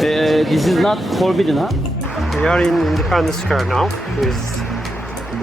this is not forbidden, huh? We are in Independence Square now. It's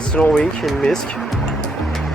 snowing in Minsk,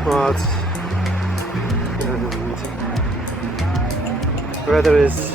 but and weather is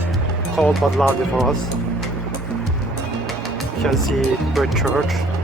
cold but lovely for us. You can see Red Church.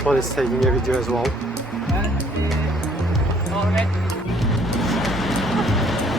Osman is taking a video as well.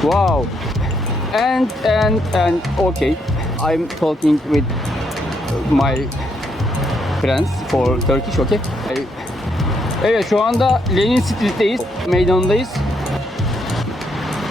Wow. And and and okay. I'm talking with my friends for Turkish, okay? Evet şu anda Lenin Street'teyiz. Meydanındayız.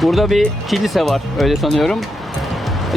Burada bir kilise var öyle sanıyorum.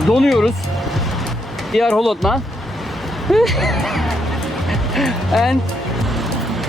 Donuyoruz. Are Holotna. and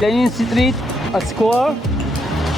Lenin Street, a square.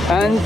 And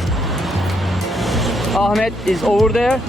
Ahmet is over there.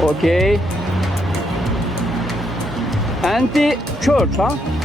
Okay. And the church, huh?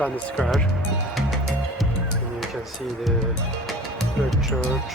İn Independence Square. And you can see the Red Church.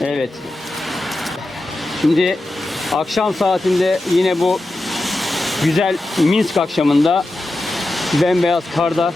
Evet. Şimdi akşam saatinde yine bu güzel Minsk akşamında bembeyaz karda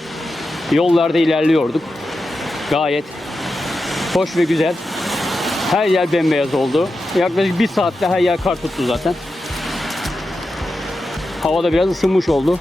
yollarda ilerliyorduk. Gayet hoş ve güzel. Her yer bembeyaz oldu. Yaklaşık bir saatte her yer kar tuttu zaten. Havada biraz ısınmış oldu.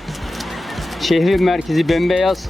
Şehrin merkezi bembeyaz.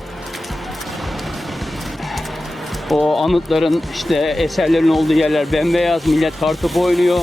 O anıtların işte eserlerin olduğu yerler bembeyaz. Millet kar topu oynuyor.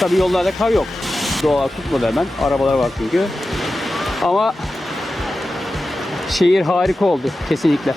Tabii yollarda kar yok. Doğal tutmadı hemen. Arabalar var çünkü. Ama şehir harika oldu kesinlikle.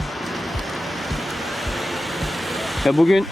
Ve bugün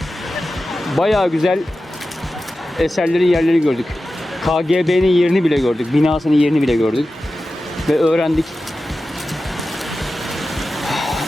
bayağı güzel eserlerin yerlerini gördük. KGB'nin yerini bile gördük. Binasının yerini bile gördük. Ve öğrendik.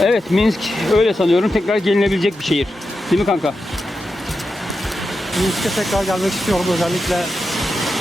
Evet Minsk öyle sanıyorum tekrar gelinebilecek bir şehir. Değil mi kanka? Minsk'e tekrar gelmek istiyorum özellikle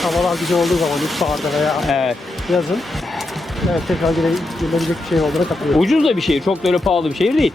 havalar güzel olduğu zaman ilkbaharda veya Evet. yazın. Evet tekrar gele, gelebilecek bir şehir olduğuna katılıyorum. Ucuz da bir şehir. Çok da öyle pahalı bir şehir değil.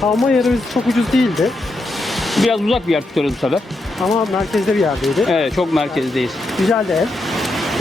Kalma yerimiz çok ucuz değildi Biraz uzak bir yer tutuyoruz bu sefer. ama merkezde bir yerdeydi. Evet çok merkezdeyiz. Güzel de ev.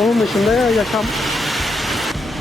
Onun dışında yaşam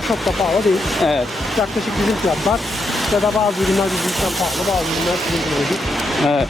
çok da pahalı değil. Evet. Yaklaşık bizim fiyatlar ya da bazı ürünler bizimkinden pahalı, bazı ürünler bizimkinden ucuz. Evet.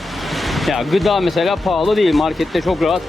Ya gıda mesela pahalı değil. Markette çok rahat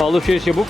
alışveriş yapıp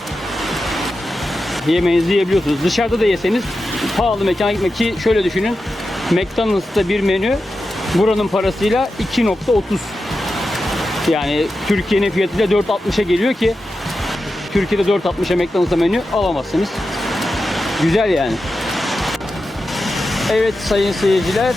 yemeğinizi yiyebiliyorsunuz. Dışarıda da yeseniz pahalı mekana gitmek ki şöyle düşünün. McDonald's'ta bir menü buranın parasıyla 2.30 yani Türkiye'nin fiyatıyla 4.60'a geliyor ki Türkiye'de 4.60'a McDonald's'ta menü alamazsınız. Güzel yani. Evet sayın seyirciler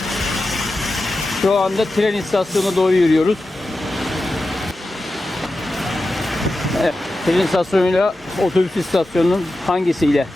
şu anda tren istasyonuna doğru yürüyoruz. Evet, tren istasyonuyla otobüs istasyonunun hangisiyle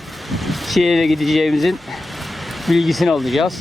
şehire gideceğimizin bilgisini alacağız.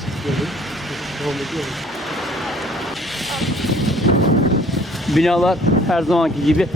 Binalar her zamanki gibi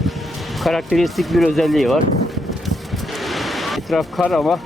karakteristik bir özelliği var. Etraf kar ama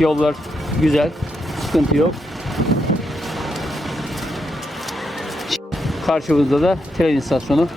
yollar güzel, sıkıntı yok. Karşımızda da tren istasyonu.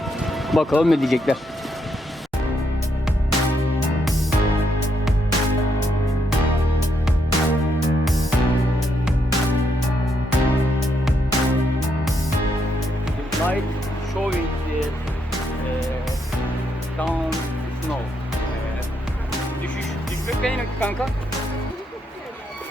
Bakalım ne diyecekler.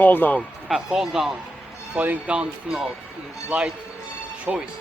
Fall down. Ha, fall down. Falling down snow. Light choice.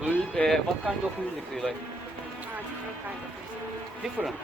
Do you, uh, what kind of music do you like? Ah, different kind of music. Different.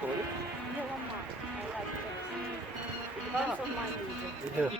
Sorry? I like this. It depends on my mood. Yeah.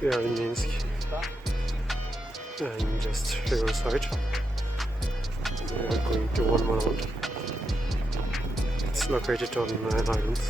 We are in Minsk. And just riverside. We are going to one Mound. It's located on an island.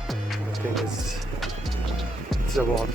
I think it's, it's about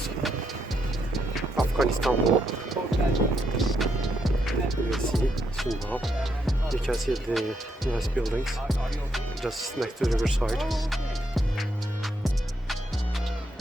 Afghanistan war. You see soon now. You can see the nice buildings just next to the riverside.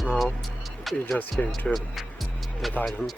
Now we just came to that island,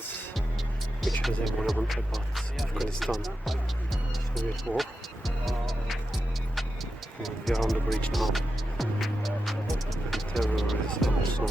which has a monument about Afghanistan Soviet War. And we are on the bridge now. Terror is also.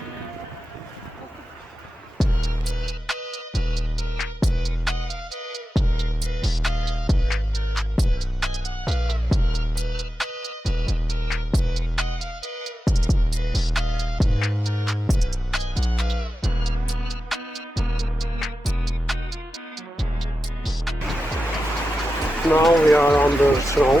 Now we are on the snow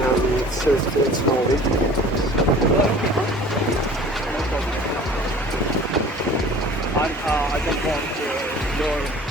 and it's still snowing. I, uh, I don't want uh,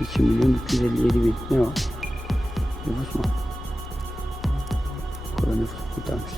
2 milyon 357 bin. Ne o? Nüfus mu? Koro nüfus kurtarmış.